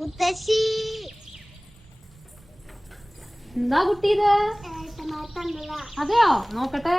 മുത്തശ്ശി. എന്താ കുട്ടി ഇത് അതെയോ? നോക്കട്ടെ.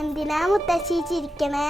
എന്തിനാ മുത്തശ്ശി ചിരിക്കണേ?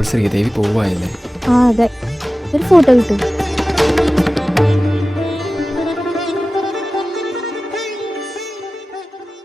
ഇപ്പോൾ ശ്രീദേവി പോവായല്ലേ ആ അതെ. ഒരു ഫോട്ടോ കിട്ടും.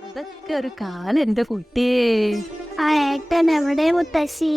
അതൊക്കെ ഒരു കാലം എന്റെ കുട്ടിയേ. ആ ഏട്ടൻ എവിടെ മുത്തശ്ശി?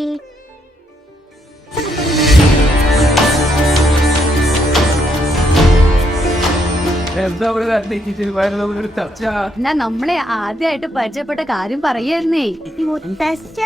എന്നാ നമ്മളെ ആദ്യമായിട്ട് പരിചയപ്പെട്ട കാര്യം പറയായിരുന്നേ മുത്തശ്ശ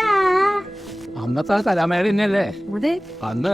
അന്നത്തെ കലാമേള തന്നെയല്ലേ? അന്ന്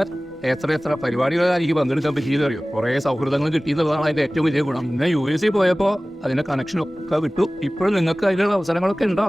എത്ര എത്ര പരിപാടികളായിരിക്കും എനിക്ക് പങ്കെടുക്കാൻ പറ്റിയത് അറിയോ കുറേ സൗഹൃദങ്ങൾ കിട്ടിയെന്നുള്ളതാണ് അതിന്റെ ഏറ്റവും വലിയ ഗുണം. പിന്നെ യു എസ് സി പോയപ്പോൾ അതിന്റെ കണക്ഷൻ ഒക്കെ വിട്ടു. ഇപ്പോഴും നിങ്ങൾക്ക് അതിനുള്ള അവസരങ്ങളൊക്കെ ഉണ്ടോ?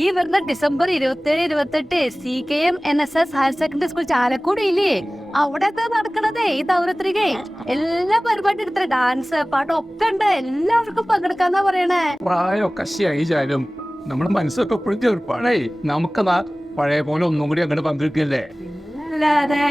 ഈ വരുന്ന ഡിസംബർ ഇരുപത്തേഴ് ഇരുപത്തെട്ട് C K M N S S higher secondary school Chalakudy ഇല്ലേ അവിടെ നടക്കണതേ? ഈ ദൗരത്രികെ എല്ലാ പരിപാടി എടുത്ത ഡാൻസ് പാട്ട് ഒക്കെ ഉണ്ട്. എല്ലാവർക്കും പങ്കെടുക്കാന്നാ പറയണേ. പ്രായമൊക്കെ ശയിച്ചാലും നമ്മുടെ മനസ്സൊക്കെ എപ്പോഴും ചെറുപ്പാണേ. നമുക്ക് പഴയ പോലെ ഒന്നും കൂടി അങ്ങോട്ട് പങ്കെടുക്കല്ലേ? അല്ലാതെ